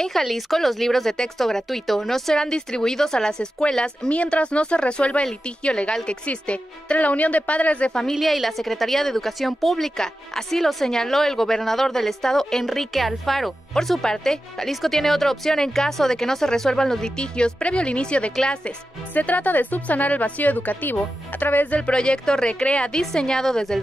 En Jalisco, los libros de texto gratuito no serán distribuidos a las escuelas mientras no se resuelva el litigio legal que existe entre la Unión de Padres de Familia y la Secretaría de Educación Pública. Así lo señaló el gobernador del estado, Enrique Alfaro. Por su parte, Jalisco tiene otra opción en caso de que no se resuelvan los litigios previo al inicio de clases. Se trata de subsanar el vacío educativo a través del proyecto Recrea diseñado desde el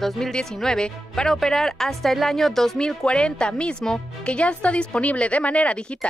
2019 para operar hasta el año 2040 mismo, que ya está disponible de manera digital.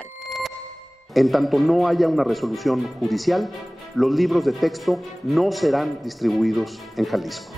En tanto no haya una resolución judicial, los libros de texto no serán distribuidos en Jalisco.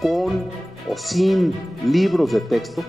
Con o sin libros de texto,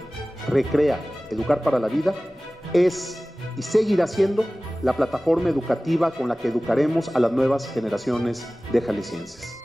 Recrea Educar para la Vida es y seguirá siendo la plataforma educativa con la que educaremos a las nuevas generaciones de jaliscienses.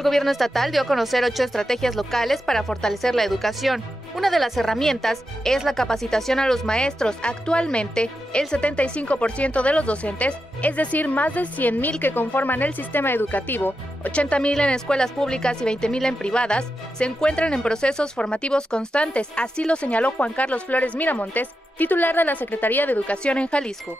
El gobierno estatal dio a conocer ocho estrategias locales para fortalecer la educación. Una de las herramientas es la capacitación a los maestros. Actualmente, el 75% de los docentes, es decir, más de 100.000 que conforman el sistema educativo, 80.000 en escuelas públicas y 20.000 en privadas, se encuentran en procesos formativos constantes. Así lo señaló Juan Carlos Flores Miramontes, titular de la Secretaría de Educación en Jalisco.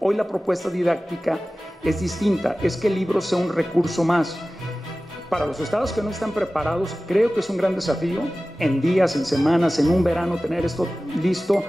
Hoy la propuesta didáctica es distinta, es que el libro sea un recurso más. Para los estados que no están preparados, creo que es un gran desafío en días, en semanas, en un verano tener esto listo.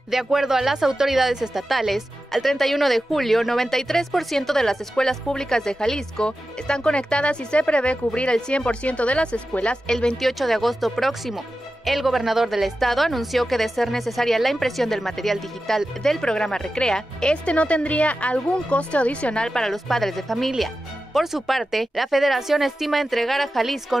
De acuerdo a las autoridades estatales, al 31 de julio, 93% de las escuelas públicas de Jalisco están conectadas y se prevé cubrir el 100% de las escuelas el 28 de agosto próximo. El gobernador del estado anunció que de ser necesaria la impresión del material digital del programa Recrea, este no tendría algún costo adicional para los padres de familia. Por su parte, la federación estima entregar a Jalisco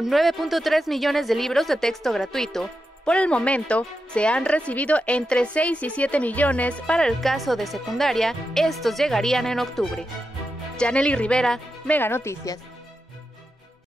9.3 millones de libros de texto gratuito. Por el momento, se han recibido entre 6 y 7 millones para el caso de secundaria. Estos llegarían en octubre. Janely Rivera, Mega Noticias.